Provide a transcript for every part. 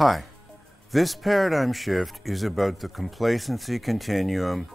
Hi, this paradigm shift is about the complacency continuum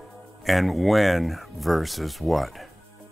and when versus what.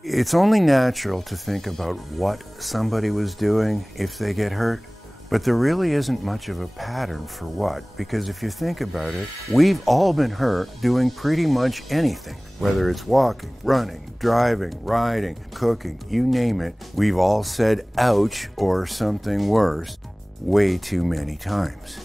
It's only natural to think about what somebody was doing if they get hurt, but there really isn't much of a pattern for what, because if you think about it, we've all been hurt doing pretty much anything. Whether it's walking, running, driving, riding, cooking, you name it, we've all said ouch or something worse way too many times.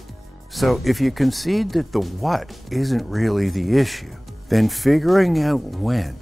So if you concede that the what isn't really the issue, then figuring out when,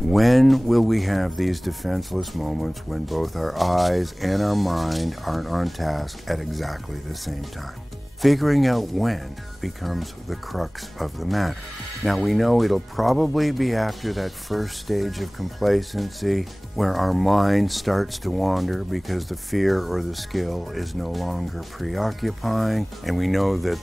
when will we have these defenseless moments when both our eyes and our mind aren't on task at exactly the same time? Figuring out when becomes the crux of the matter. Now we know it'll probably be after that first stage of complacency where our mind starts to wander because the fear or the skill is no longer preoccupying and we know that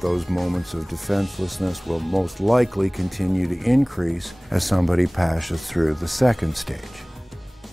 those moments of defenselessness will most likely continue to increase as somebody passes through the second stage.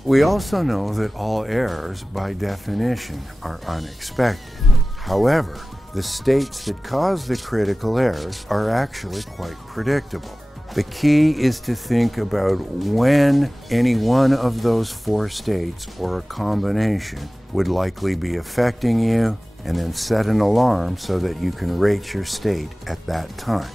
We also know that all errors by definition are unexpected. However, the states that cause the critical errors are actually quite predictable. The key is to think about when any one of those four states or a combination would likely be affecting you and then set an alarm so that you can rate your state at that time.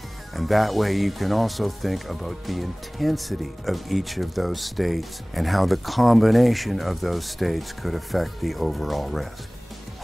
And that way you can also think about the intensity of each of those states and how the combination of those states could affect the overall risk.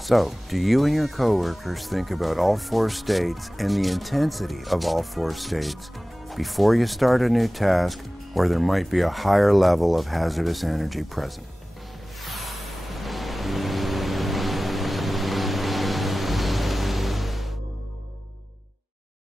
So, do you and your coworkers think about all four states and the intensity of all four states before you start a new task where there might be a higher level of hazardous energy present?